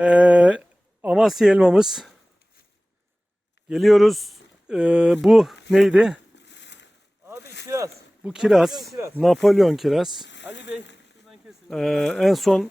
Ee, Amasya elmamız. Geliyoruz. Ee, bu neydi? Abi kiraz. Bu kiraz. Napolyon kiraz. Napolyon kiraz. Ali Bey kesin. Ee, en son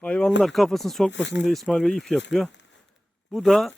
hayvanlar kafasını sokmasın diye İsmail Bey ip yapıyor. Bu da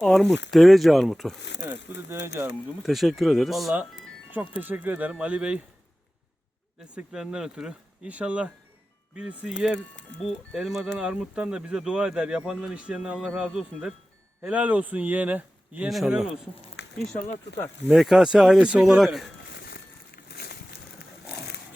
armut, deveci armutu. Evet bu da derece armudumuz. Teşekkür ederiz. Valla çok teşekkür ederim Ali Bey desteklerinden ötürü. İnşallah birisi yer bu elmadan armuttan da bize dua eder. Yapandan işleyenden Allah razı olsun der. Helal olsun yeğene. Yeğene İnşallah. helal olsun. İnşallah tutar. MKS ailesi Teşekkür olarak ederim.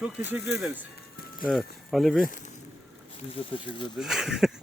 Çok teşekkür ederiz. evet Ali Bey Biz de teşekkür ederiz.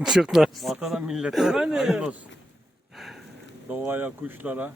çok nazik. Vatana millete Ben de- hayırlı olsun. Doğaya, kuşlara,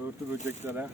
börtü böceklere.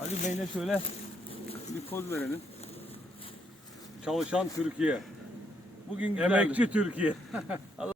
Ali Bey'le şöyle bir poz verelim. Çalışan Türkiye. Bugün güzeldi. Emekçi Türkiye.